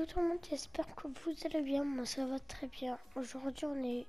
Bonjour tout le monde, j'espère que vous allez bien. Moi ça va très bien. Aujourd'hui on est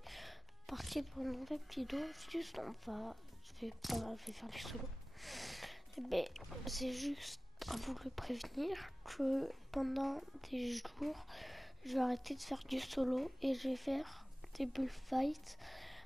parti pour une nouvelle vidéo. Juste on va, je vais pas, je vais faire du solo. Mais c'est juste à vous le prévenir que pendant des jours je vais arrêter de faire du solo et je vais faire des bullfights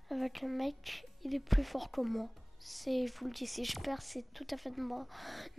avec un mec. Il est plus fort que moi. C'est, je vous le dis, si je perds c'est tout à fait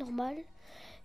normal.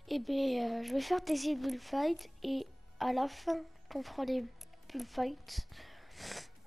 Et eh bien euh, je vais faire des bullfights et à la fin, quand on fera les bullfights,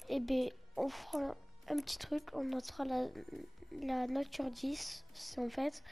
et eh bien, on fera un petit truc, on notera la, la nature 10, c'est en fait,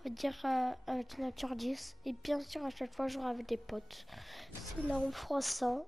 on va dire euh, avec nature 10, et bien sûr, à chaque fois, j'aurai avec des potes. C'est là, on fera ça,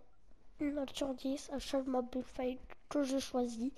nature 10, à chaque mob bullfight que je choisis.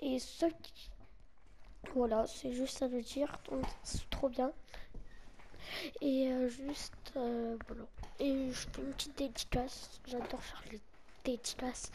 Et ce qui... Voilà, c'est juste à le dire, donc c'est trop bien. Et euh, juste, euh, voilà. Et je fais une petite dédicace. J'adore faire les dédicaces.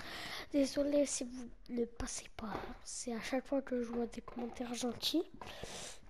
Désolé si vous ne passez pas. C'est à chaque fois que je vois des commentaires gentils.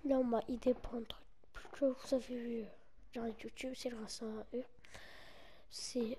Là, on m'a aidé pour un truc que vous avez vu dans YouTube. C'est grâce à eux. C'est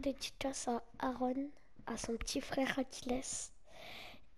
dédicace à Aaron, à son petit frère Achilles.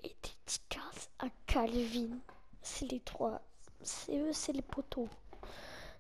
Et dédicace à Calvin. C'est les trois. C'est eux, c'est les poteaux.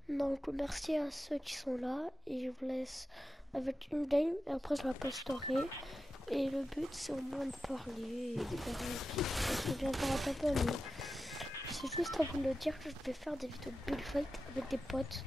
Donc merci à ceux qui sont là et je vous laisse avec une game et après je la posterai. Et le but c'est au moins de parler c'est juste à vous le dire que je vais faire des vidéos de bullfight avec des potes.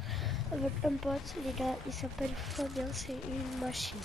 Avec un pote, les gars, il s'appelle Fabien, c'est une machine.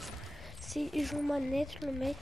Il joue manette, le mec,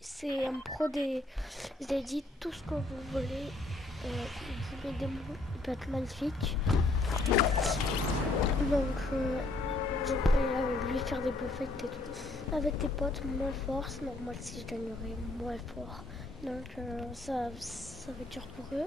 c'est un pro des... J'ai dit tout ce que vous voulez euh, être magnifique. Donc, euh, je peux lui faire des bullfights et tout. Avec tes potes, moins fort, c'est normal si je gagnerais moins fort. Donc, euh, ça, ça va être dur pour eux.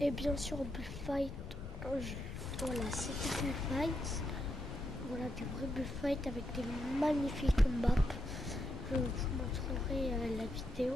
Et bien sûr, bullfight, voilà, c'est des bullfights. Voilà, des vrais bullfights avec des magnifiques maps. Je vous montrerai la vidéo.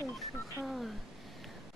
On fera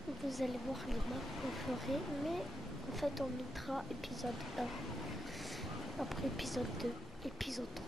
vous allez voir les maps qu'on ferait, mais en fait on mettra épisode 1, après épisode 2, épisode 3.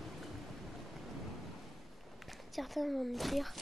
Certains vont me dire,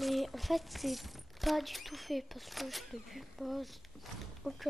mais en fait c'est pas du tout fait parce que je l'ai vu, moi, donc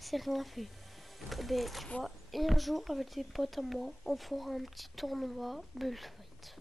c'est rien fait. Et eh ben tu vois, et un jour avec des potes à moi, on fera un petit tournoi bullfight.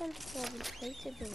Un tournoi et ben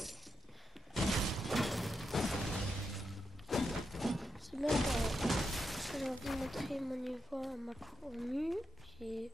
parce que j'ai envie de montrer mon niveau à ma commu. Et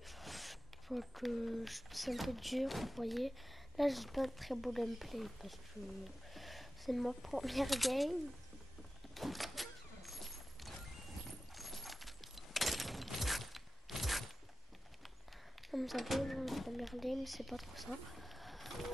je vois que c'est un peu dur, vous voyez. Là, j'ai pas un très beau gameplay parce que c'est ma première game. Comme ça fait, ma première game, c'est pas trop ça.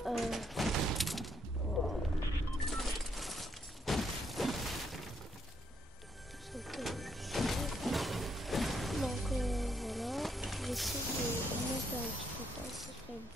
Euh,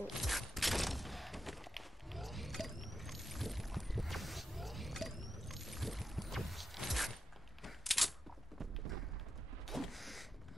beau.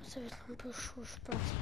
Ça va être un peu chaud, je pense.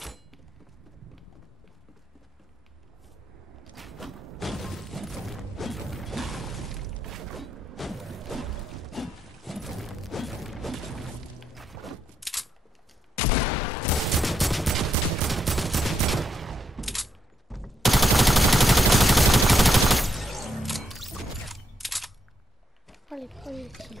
les premiers kills.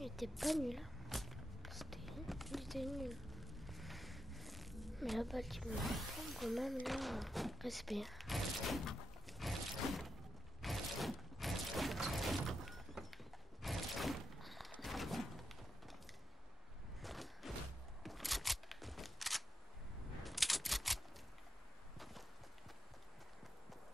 Il était pas nul. C'était, nul. Mais la balle qui me prend quand même là,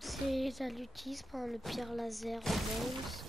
C'est, ça l'utilise pour le pire laser en base.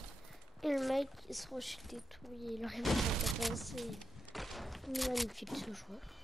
Et le mec, il se rechute et tout. Il arrive magnifique ce joueur.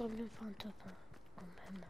Sur le 20 top 1 quand même.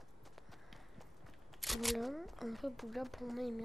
Voilà, en vrai Boula pour moi il.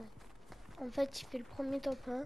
En fait il fait le premier top 1.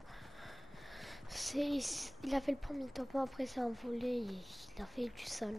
C'est, il a fait le premier top 1, après c'est un volet et il a fait du sale.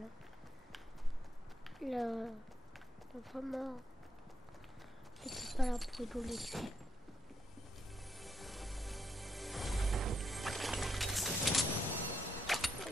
Il a, il a vraiment... Il était pas là pour rigoler.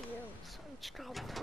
Yo, so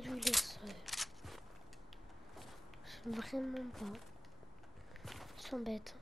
pas dû laisser. Vraiment pas. Ils sont bêtes.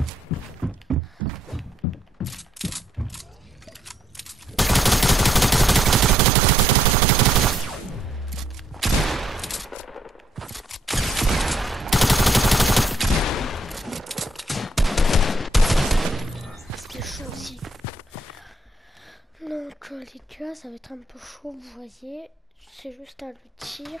Les gars, ça va être un peu chaud, vous voyez. C'est juste à le tir.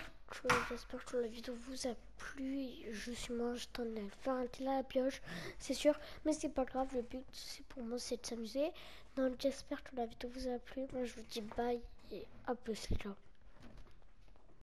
J'espère que la vidéo vous a plu. Je suis moi, je t'en ai faire un à la pioche, c'est sûr. Mais c'est pas grave, le but c'est pour moi c'est de s'amuser. Donc j'espère que la vidéo vous a plu. Moi je vous dis bye et à plus les.